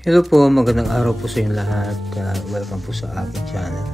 Hello po, magandang araw po sa inyo lahat. Uh, welcome po sa aking channel.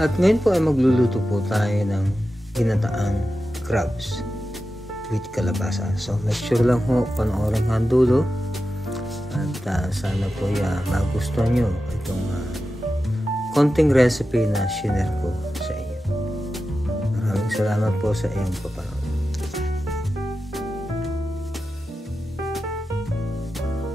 At ngayon po ay magluluto po tayo ng ginataang crabs with kalabasa. So make sure lang po panoorin hanggang dulo. At uh, sana po ya, magustuhan nyo itong uh, konting recipe na share ko sa inyo. Maraming salamat po sa iyong papanood.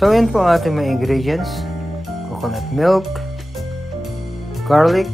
So, yan po ang ating mga ingredients. Coconut milk, garlic,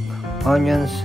onions,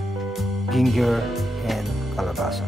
ginger, and kalabasa.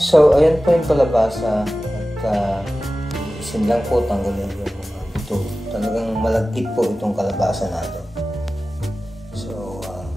So, ayan po yung kalabasa at uh, isin lang po tanggalin yung mga buto. Talagang malagkit po itong kalabasa natin. So, uh,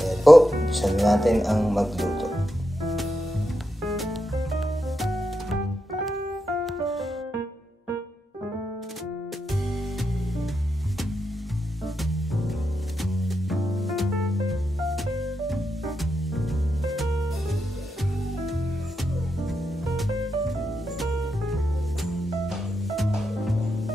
ayan po, bisan natin ang magluto.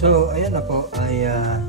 So, ayan na po ay uh,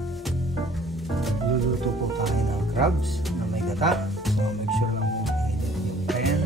luluto po tayo ng crabs na may gata. So, make sure lang po init yung pan.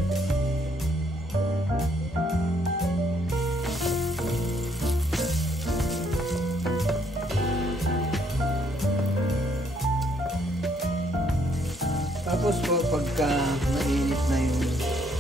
Tapos po, pagka mainit na yung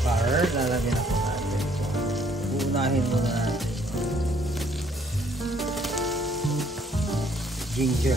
fire, lalagyan na po natin. So, uunahin muna natin ginger.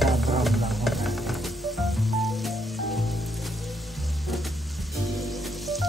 I-brown lang natin.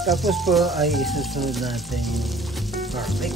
Tapos po ay isusunod natin yung garlic.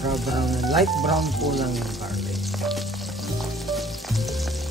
Brown, brown, light brown po lang yung garlic.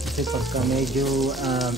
Kasi pagka medyo um,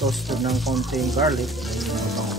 toasted ng konti yung garlic, ay mabango-bango.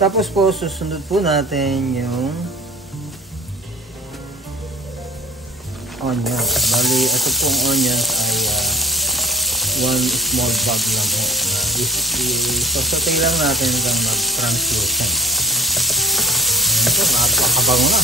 Tapos po, susunod po natin yung onions. Bali, ito pong onions ay uh, one small bag lang po. Isosotay lang natin hanggang mag-translucent. Ito, napakabango na.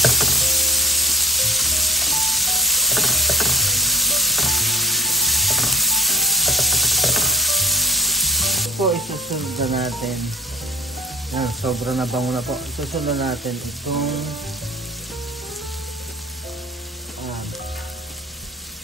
po isusunod na natin yan, sobra na bango na po. Susunod natin itong um,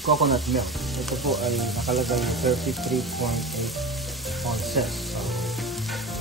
coconut milk. Ito po ay nakalagay 33.8 ounces. So,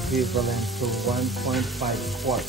equivalent to 1.5 quart.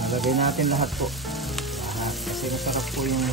Nalagay natin lahat po. Lahat. Kasi masarap po yung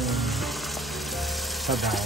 sabaw.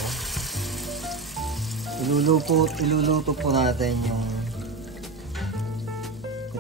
Iluluto, iluluto po natin yung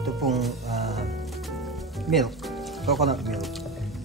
ito pong uh, milk, coconut milk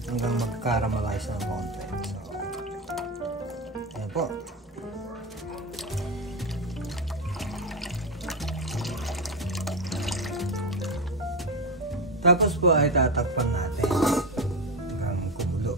hanggang mag-caramelize ng konti. So, ayan po. Tapos po ay tatakpan natin hanggang kumulo.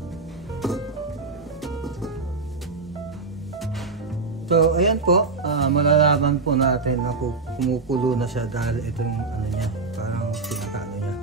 So, ayan po, malalaman po natin na kumukulo na siya dahil itong ano niya, parang pinakaano niya.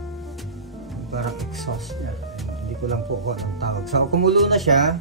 Parang exhaust niya. Hindi ko lang po kung anong tawag. So, kumulo na siya.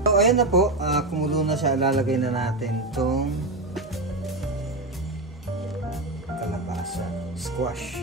So, ayan na po, uh, kumulo na siya. Lalagay na natin itong kalabasa, squash.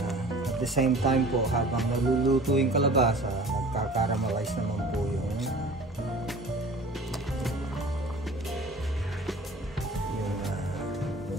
Uh, at the same time po, habang naluluto yung kalabasa, nagkakaramalize naman po yung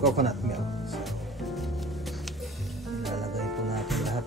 coconut milk. So,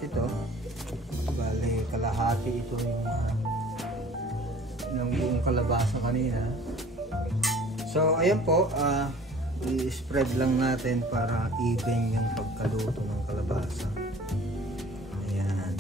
ito. Bali, kalahati ito yung uh, ng buong kalabasa kanina. So, ayan po, ah, i-spread lang natin para even yung pagkaluto ng kalabasa. Ayan.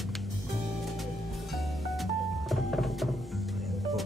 Ayan po.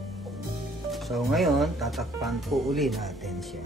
So, ngayon, tatakpan po uli natin siya.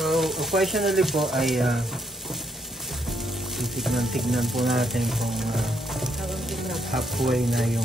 So, occasionally po ay uh, titignan-tignan po natin kung uh, halfway na yung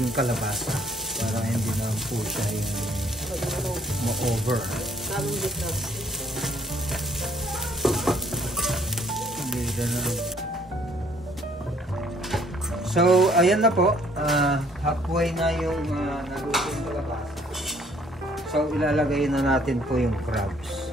yung kalabasa para hindi na po siya yung ma-over. So, ayan na po. ah, halfway na yung uh, naluto yung. So, ilalagay na natin po yung crabs.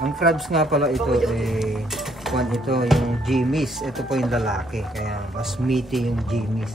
Ang crabs nga pala ito, eh, kwan ito yung Jimmy's. Ito po yung lalaki. Kaya mas meaty yung Jimmy's.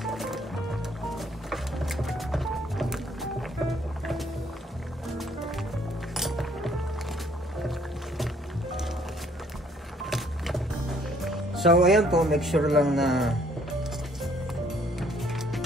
So, ayan po, make sure lang na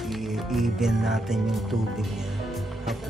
i-even natin yung tubig niya.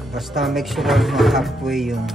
Basta make sure na halfway yung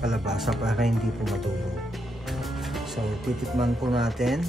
kalabasa para hindi po matulog. So, titikman po natin.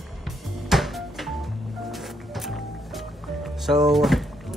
So,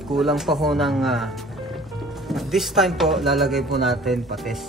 kulang pa ho ng uh, this time po, lalagay po natin patis.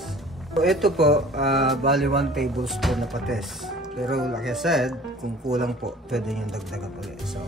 So, ito po, uh, bali 1 tablespoon na patis. Pero like I said, kung kulang po, pwede yung dagdagan ulit. So,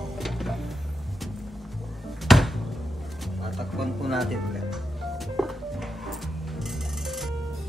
tatakpan po natin ulit.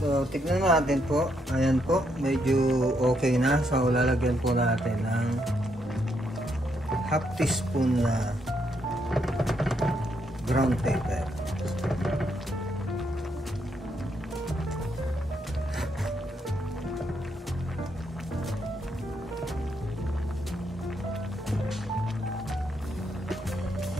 So, tignan natin po. Ayan po, medyo okay na. So, lalagyan po natin ng half teaspoon na ground pepper.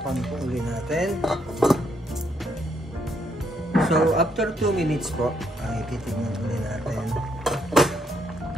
Pan po uli natin. So, after 2 minutes po, ay titignan ulit natin.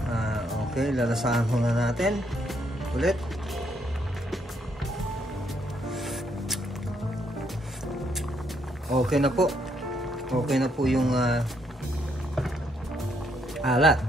Ah, okay, lalasahan ko na natin. Ulit. Okay na po. Okay na po yung ah, alat.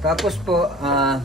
Tapos po, ah,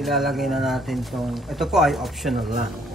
ilalagay na natin tong, ito po ay optional lang.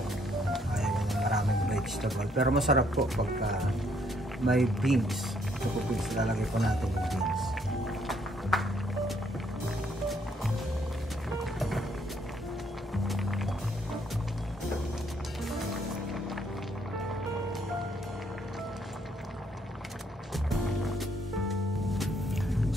Vegetable. Pero masarap po pagka may beans. Ito po po, ilalagay po natin yung beans.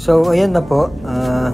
So, ayan na po. Ah,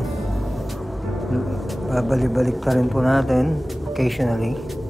babalik-balik pa rin po natin occasionally.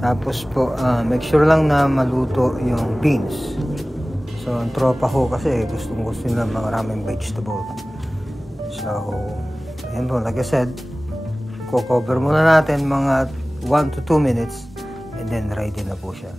Tapos po, ah, make sure lang na maluto yung beans. So, ang tropa ko kasi gustong gusto nila maraming vegetable. So, ayan po, like I said, ko-cover muna natin mga 1 to 2 minutes and then ready na po siya.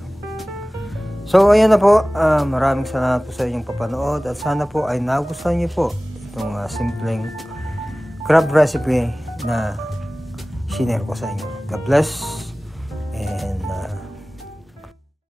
So, ayan na po. Ah, maraming salamat po sa inyong papanood at sana po ay nagustuhan niyo po itong ah, simpleng crab recipe na shinare ko sa inyo. God bless.